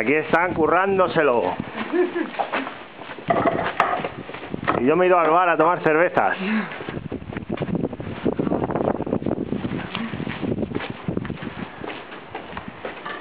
Aquí están currándoselo. Y yo me he ido al bar a tomar cervezas.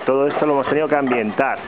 Todo esto lo hemos tenido que ambientar.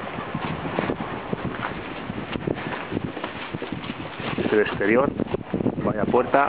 El exterior. Vaya puerta.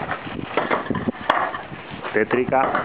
Tétrica.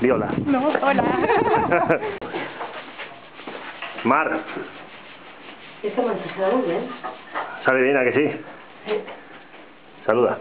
Viola. No, hola. Mar. Esta mancha sale muy bien. Sale bien, ¿a que sí? Sí. Saluda.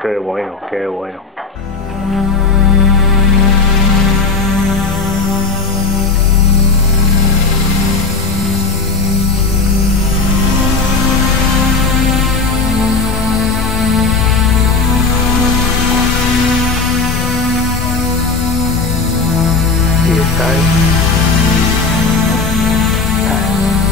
Qué bueno, qué bueno.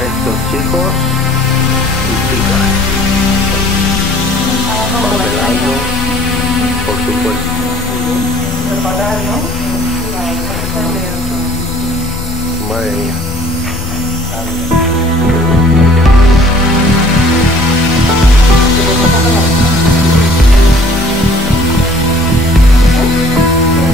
estos chicos y chicas van velando por su cuerpo. Madre mía.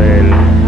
el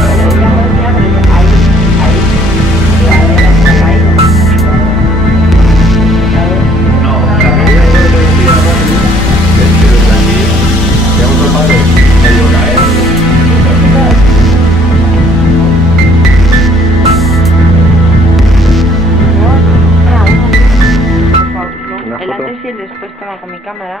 toma con mi cámara.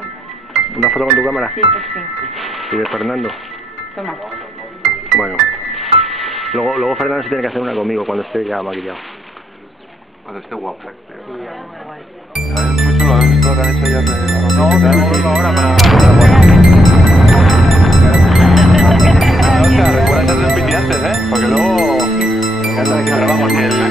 ¿Una foto con tu cámara? Sí, pues sí. ¿Y de Fernando? Toma. Bueno. Luego, luego Fernando se tiene que hacer una conmigo cuando esté ya maquillado. Cuando esté guapo. Sí, ya, muy guay. ¿Sabes mucho lo que han hecho ya? No, tenemos ahora para...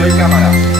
所以干嘛呀？